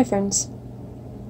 Hi friends.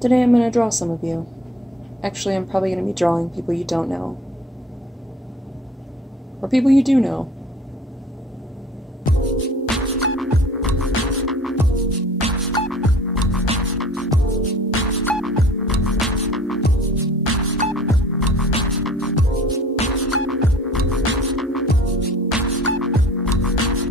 Today I'm going to draw some of you. Actually, I'm probably going to be drawing people you don't know. Or people you do know.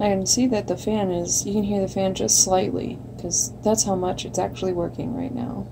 I can see that the fan is, you can hear the fan just slightly, because that's how much it's actually working right now.